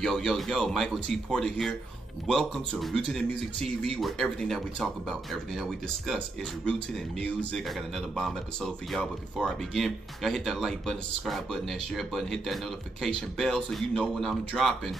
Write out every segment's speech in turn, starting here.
Yo, yo, yo, Michael T. Porter here. Welcome to Rooted in Music TV, where everything that we talk about, everything that we discuss is rooted in music. I got another bomb episode for y'all, but before I begin, y'all hit that like button, subscribe button, that share button, hit that notification bell so you know when I'm dropping.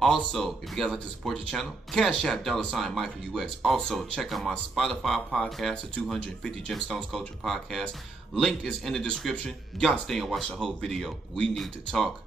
Also, if you guys like to support the channel, Cash App dollar sign Michael US. Also, check out my Spotify podcast, the 250 Gemstones Culture podcast. Link is in the description. Y'all stay and watch the whole video. We need to talk.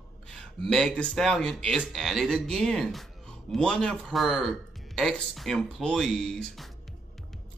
Meg Thee Stallion is at it again. One of her ex-employees,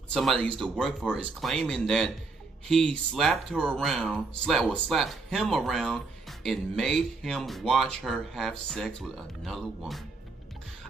somebody used to work for is claiming that he slapped her around, slapped or slapped him around, and made him watch her have sex with another woman.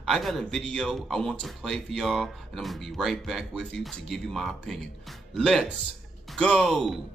I got a video I want to play for y'all, and I'm gonna be right back with you to give you my opinion. Let's go.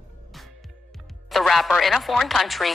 The rapper in a foreign country.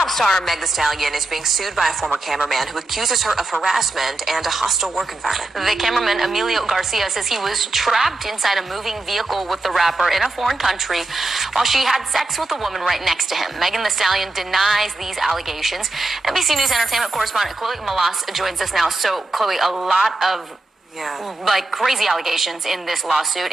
Hop star Meg Thee Stallion is being sued by a former cameraman who accuses her of harassment and a hostile work environment. The cameraman Emilio Garcia says he was trapped inside a moving vehicle with the rapper in a foreign country while she had sex with a woman right next to him. Megan Thee Stallion denies these allegations. NBC News entertainment correspondent Chloe Melas joins us now. So, Chloe, a lot of Yeah. like crazy allegations in this lawsuit,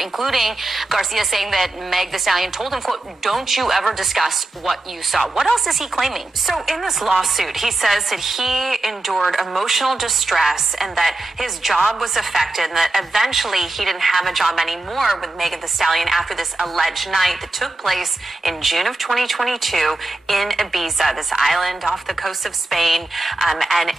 including Garcia saying that Meg Thee Stallion told him, "quote Don't you ever discuss what you saw." What else is he claiming? So, in this lawsuit, he says that he endured emotional distress and that his job was affected, and that eventually he didn't have a job anymore with Megan Thee Stallion after this alleged night that took place in June of 2022 in Ibiza, this island off the coast of Spain. Um, and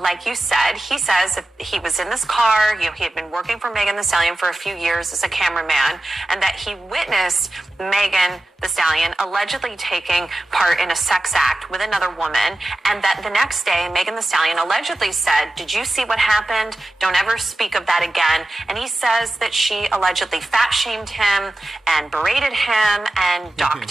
like you said, he says that he was in this car, you know, he had been working for Megan Thee Stallion for a few years as a cameraman, and that he witnessed Megan Thee Stallion allegedly taking part in a sex act with another woman, and that the next day, Megan Thee Stallion allegedly said, Did you see what happened? Don't ever speak of that again. And he says that she allegedly fat shamed him and berated him and mm-hmm. docked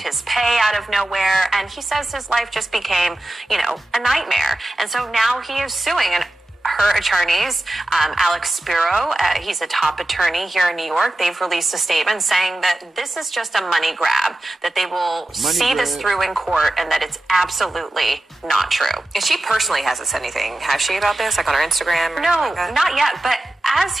his pay out of nowhere. And he says his life just became, you know, a nightmare. And so now he is suing. And her attorneys, um, Alex Spiro, uh, he's a top attorney here in New York. They've released a statement saying that this is just a money grab, that they will see this through in court, and that it's absolutely not true. And she personally hasn't said anything, has she, about this? Like on her Instagram? Or No, like not yet. But as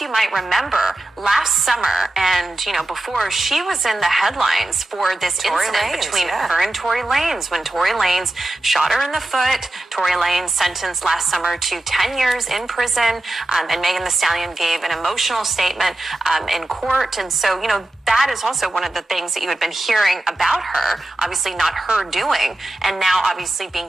you might remember, last summer and you know before, she was in the headlines for this Tory incident Lanez, between yeah. her and Tory Lanez when Tory Lanez shot her in the foot. Tory Lanez sentenced last summer to 10 years in prison, um, and Megan Thee Stallion gave an emotional statement um, in court. And so, you know, that is also one of the things that you had been hearing about her. Obviously, not her doing, and now obviously being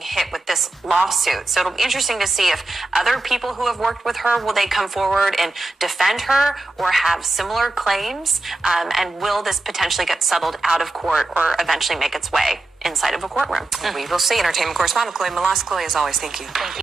hit with this lawsuit. So it'll be interesting to see if other people who have worked with her will they come forward and defend her or have similar claims, um, and will this potentially get settled out of court or eventually make its way inside of a courtroom? We will see. Entertainment correspondent Chloe Melas. Chloe, as always, thank you. thank you.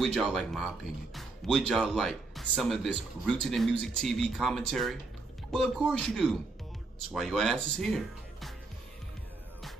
Would y'all like my opinion? Would y'all like some of this rooted in music TV commentary? Well, of course you do. That's why your ass is here.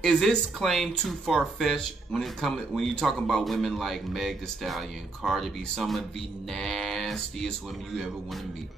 Is this claim too far fetched when it comes when you talking about women like Meg Thee Stallion, Cardi B, some of the nastiest women you ever want to meet?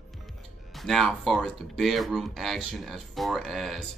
Now, as far as the bedroom action, as far as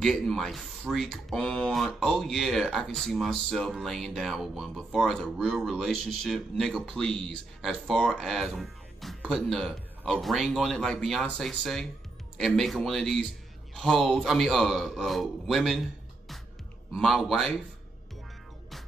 getting my freak on. Oh yeah, I can see myself laying down with one. But far as a real relationship, nigga, please. As far as putting a, a ring on it, like Beyonce say, and making one of these hoes, I mean, uh, uh, women, my wife,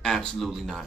absolutely not.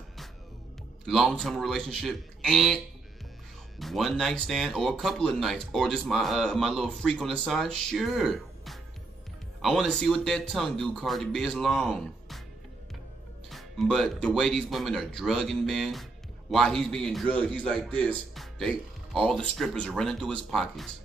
Long term relationship and one night stand or a couple of nights or just my uh, my little freak on the side, sure. I want to see what that tongue do, Cardi B. It's long. But the way these women are drugging men, while he's being drugged, he's like this. They all the strippers are running through his pockets,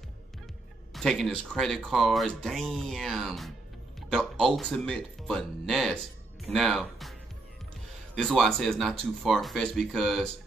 taking his credit cards. Damn, the ultimate finesse. Now, this is why I say it's not too far fetched because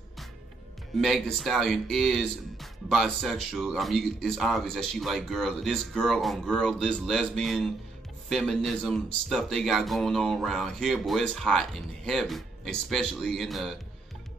Meg Thee Stallion is bisexual. I mean, it's obvious that she like girls. This girl on girl, this lesbian feminism stuff they got going on around here, boy, it's hot and heavy, especially in the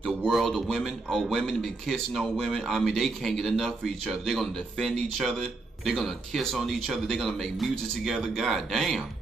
the world of women. Oh, women been kissing on women. I mean, they can't get enough for each other. They're gonna defend each other. They're gonna kiss on each other. They're gonna make music together. God damn.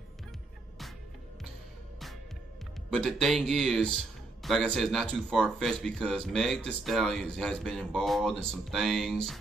But the thing is, like I said, it's not too far fetched because Meg Thee Stallion has been involved in some things.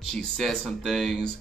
She said some things,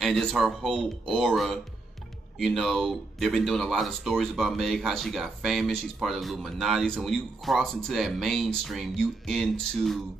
and just her whole aura. You know, they've been doing a lot of stories about Meg, how she got famous. She's part of the Illuminati. So when you cross into that mainstream, you into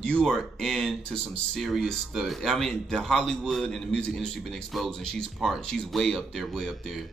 you are into some serious stuff. I mean, the Hollywood and the music industry been exposed, and she's part. She's way up there, way up there.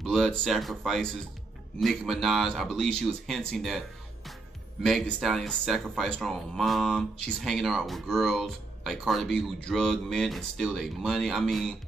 Blood sacrifices. Nicki Minaj, I believe she was hinting that Meg Thee Stallion sacrificed her own mom. She's hanging out with girls like Cardi B who drug men and steal their money. I mean,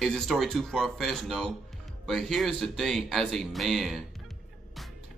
is the story too far fetched? No. But here's the thing: as a man,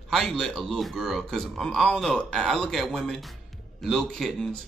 how you let a little girl? Because I don't know. I look at women little kittens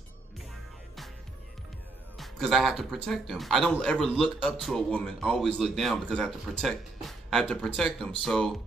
because I have to protect them. I don't ever look up to a woman. I always look down because I have to protect. I have to protect them. So,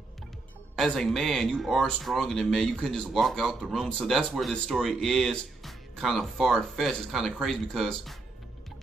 as a man, you are stronger than men. You couldn't just walk out the room. So that's where this story is kind of far fetched. It's kind of crazy because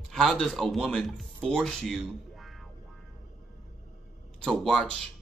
how does a woman force you to watch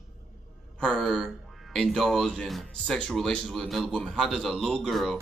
her indulge in sexual relations with another woman? How does a little girl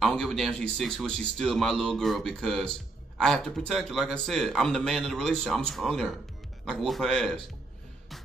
I don't give a damn she's six foot. She's still my little girl because I have to protect her. Like I said, I'm the man of the relationship. I'm stronger. I can whoop her ass.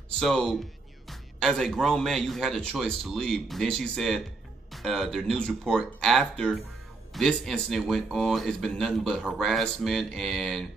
So, as a grown man, you had a choice to leave. Then she said, uh, news report after this incident went on, it's been nothing but harassment and,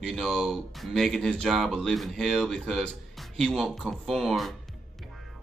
you know, making his job a living hell because he won't conform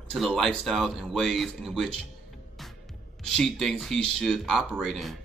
to the lifestyles and ways in which she thinks he should operate in.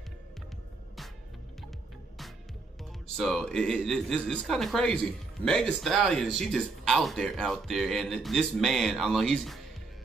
So it, it, it's, it's kind of crazy. Meg Thee Stallion, she just out there, out there, and this man, I don't know, he's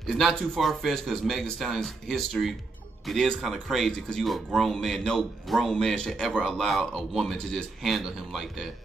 it's not too far fetched because Meg Thee Stallion's history, it is kind of crazy because you're a grown man. No grown man should ever allow a woman to just handle him like that,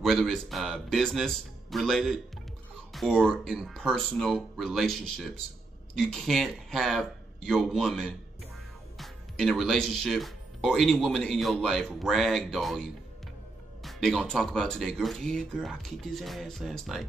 whether it's uh, business related or in personal relationships. You can't have your woman in a relationship or any woman in your life ragdoll you. They're gonna talk about today, girl, yeah, girl, I kicked his ass last night.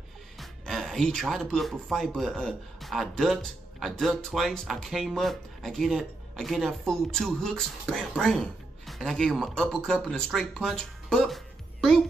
Uh, he tried to put up a fight, but uh, I ducked. I ducked twice. I came up. I get that. I get that fool two hooks. Bam, bam. And I gave him an uppercut and a straight punch. Boop, boop.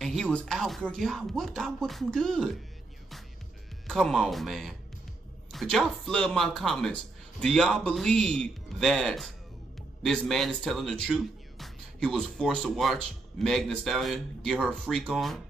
And he was out, girl. Yeah, I whooped. I whooped him good. Come on, man. Could y'all flood my comments do y'all believe that this man is telling the truth? He was forced to watch Meg Thee Stallion get her freak on?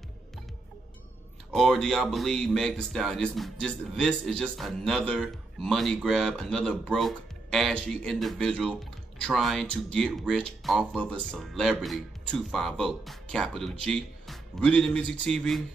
Or do y'all believe Meg Thee Stallion? This, just, this is just another money grab, another broke, ashy individual trying to get rich off of a celebrity. 250, capital G. Rooted in Music TV,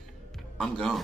I'm gone.